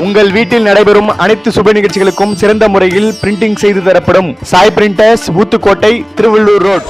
உங்கள் வீட்டில் நடைபெறும் அனைத்து சுப நிகழ்ச்சிகளுக்கும் சிறந்த முறையில் பிரிண்டிங் செய்து தரப்படும் சாய் பிரிண்டர்ஸ் ஊத்துக்கோட்டை திருவள்ளூர் ரோட்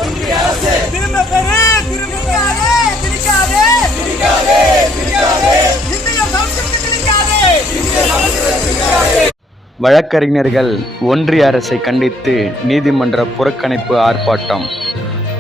வழக்கறிஞர்கள் ஒன்றிய அரசை கண்டித்து நீதிமன்ற புறக்கணிப்பு ஆர்ப்பாட்டம்.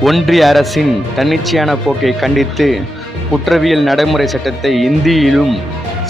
ஒன்றிய அரசின் தன்னிச்சையான போக்கை கண்டித்து குற்றவியல் நடைமுறை சட்டத்தை இந்தியிலும்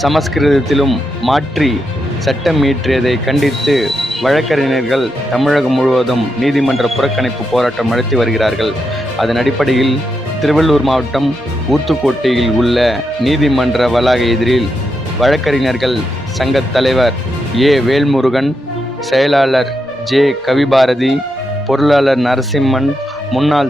சமஸ்கிருதத்திலும் மாற்றி சட்டம் இயற்றியதை கண்டித்து வழக்கறிஞர்கள் தமிழகம் முழுவதும் நீதிமன்ற புறக்கணிப்பு போராட்டம் நடத்தி வருகிறார்கள். அதன் அடிப்படையில் திருவள்ளூர் மாவட்டம் ஊத்துக்கோட்டையில் உள்ள நீதிமன்ற வளாக எதிரில் வழக்கறிஞர்கள் சங்கத் தலைவர் ஏ. வேல்முருகன் செயலாளர் ஜே. கவிபாரதி பொருளாளர் நரசிம்மன் முன்னாள்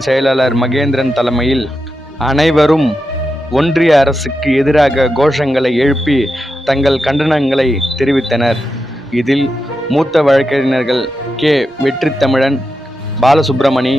செயலாளர் மகேந்திரன் தலைமையில் அனைவரும் ஒன்றிய அரசுக்கு எதிராக கோஷங்களை எழுப்பி தங்கள் கண்டனங்களை தெரிவித்தனர். இதில் மூத்த வழக்கறிஞர்கள் கே. வெற்றித்தமிழன் பாலசுப்ரமணி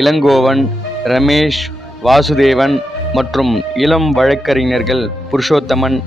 இளங்கோவன் ரமேஷ் வாசுதேவன் மற்றும் இளம் வழக்கறிஞர்கள் புருஷோத்தமன்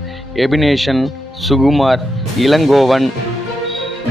எபினேஷன் சுகுமார் இளங்கோவன்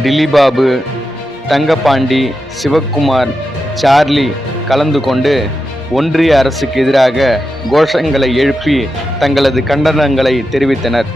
டிலிபாபு தங்கபாண்டி சிவக்குமார் சார்லி கலந்து கொண்டு ஒன்றிய அரசுக்கு எதிராக கோஷங்களை எழுப்பி தங்களது கண்டனங்களை தெரிவித்தனர்.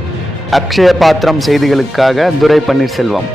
அக்ஷய பாத்திரம் செய்திகளுக்காக துரை பன்னீர்செல்வம்.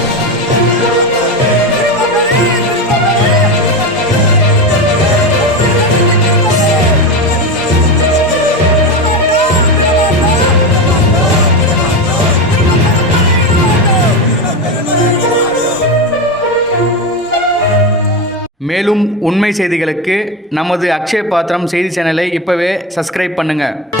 மேலும் உண்மை செய்திகளுக்கு நமது அக்ஷய பாத்திரம் செய்தி சேனலை இப்போவே சப்ஸ்கிரைப் பண்ணுங்கள்